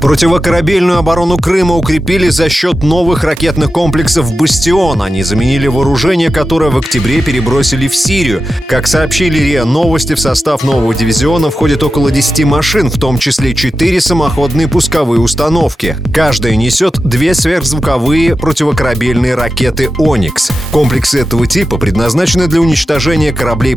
Противокорабельную оборону Крыма укрепили за счет новых ракетных комплексов «Бастион». Они заменили вооружение, которое в октябре перебросили в Сирию. Как сообщили РИА Новости, в состав нового дивизиона входит около 10 машин, в том числе 4 самоходные пусковые установки. Каждая несет две сверхзвуковые противокорабельные ракеты «Оникс». Комплексы этого типа предназначены для уничтожения кораблей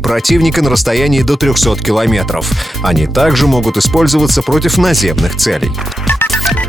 противника на расстоянии до 300 километров. Они также могут использоваться против наземных целей.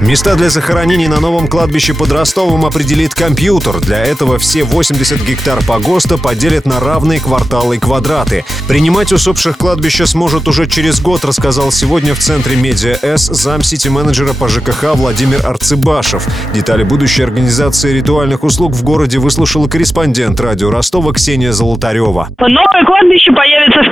Места для захоронений на новом кладбище под Ростовом определит компьютер. Для этого все 80 гектар погоста поделят на равные кварталы и квадраты. Принимать усопших кладбища сможет уже через год, рассказал сегодня в центре Медиа С зам сити-менеджера по ЖКХ Владимир Арцебашев. Детали будущей организации ритуальных услуг в городе выслушала корреспондент радио Ростова Ксения Золотарева. Новое кладбище появится в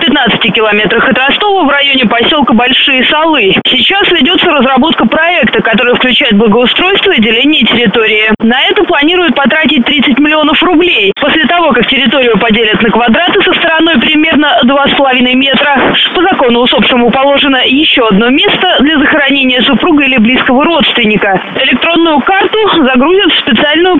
15 километрах от Ростова в районе поселка Большие Солы. Сейчас разработка проекта, который включает благоустройство и деление территории. На это планируют потратить 30 миллионов рублей. После того, как территорию поделят на квадраты со стороной примерно 2,5 метра, по закону усопшему положено еще одно место для захоронения супруга или близкого родственника. Электронную карту загрузят в специальную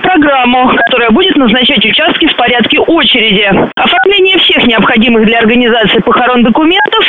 программу, которая будет назначать участки в порядке очереди. Оформление всех необходимых для организации похорон документов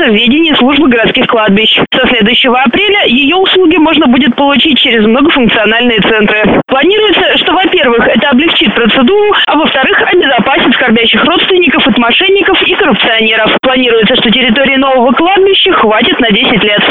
останется в ведении службы городских кладбищ. Со следующего апреля ее услуги можно будет получить через многофункциональные центры. Планируется, что, во-первых, это облегчит процедуру, а во-вторых, обезопасит скорбящих родственников от мошенников и коррупционеров. Планируется, что территории нового кладбища хватит на 10 лет.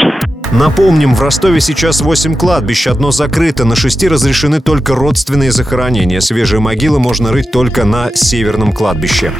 Напомним, в Ростове сейчас 8 кладбищ, одно закрыто, на шести разрешены только родственные захоронения. Свежие могилы можно рыть только на северном кладбище.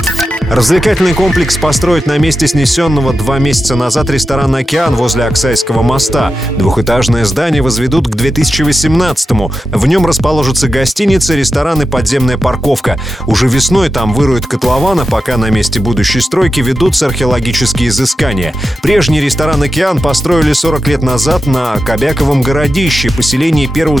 Развлекательный комплекс построить на месте снесенного два месяца назад ресторан «Океан» возле Оксайского моста. Двухэтажное здание возведут к 2018-му. В нем расположатся гостиница, ресторан и подземная парковка. Уже весной там выруют котлована, пока на месте будущей стройки ведутся археологические изыскания. Прежний ресторан «Океан» построили 40 лет назад на Кобяковом городище, поселении первого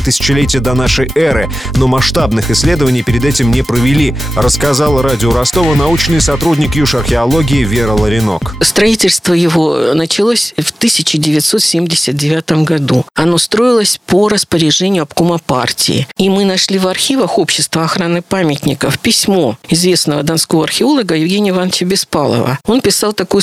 тысячелетия до нашей эры. Но масштабных исследований перед этим не провели, рассказал радио Ростова научный сотрудник сотрудник юж-археологии Вера Ларинок. Строительство его началось в 1979 году. Оно строилось по распоряжению обкома партии. И мы нашли в архивах Общества охраны памятников письмо известного донского археолога Евгения Ивановича Беспалова. Он писал такую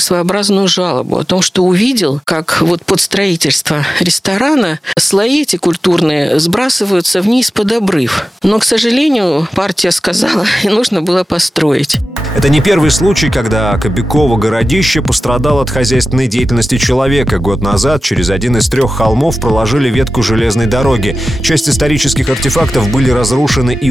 своеобразную жалобу о том, что увидел, как вот под строительство ресторана слои эти культурные сбрасываются вниз под обрыв. Но, к сожалению, партия сказала, и нужно было построить. Это не первый случай, когда Кобяково городище пострадало от хозяйственной деятельности человека. Год назад через один из трех холмов проложили ветку железной дороги. Часть исторических артефактов были разрушены и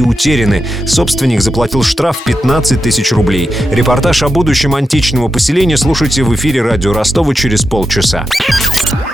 утеряны. Собственник заплатил штраф 15 тысяч рублей. Репортаж о будущем античного поселения слушайте в эфире радио Ростова через полчаса.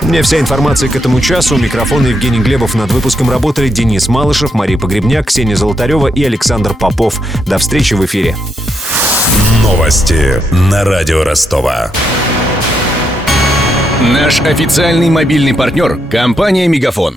У меня вся информация к этому часу. У микрофона Евгений Глебов. Над выпуском работали Денис Малышев, Мария Погребняк, Ксения Золотарева и Александр Попов. До встречи в эфире. Новости на радио Ростова. Наш официальный мобильный партнер – компания «Мегафон».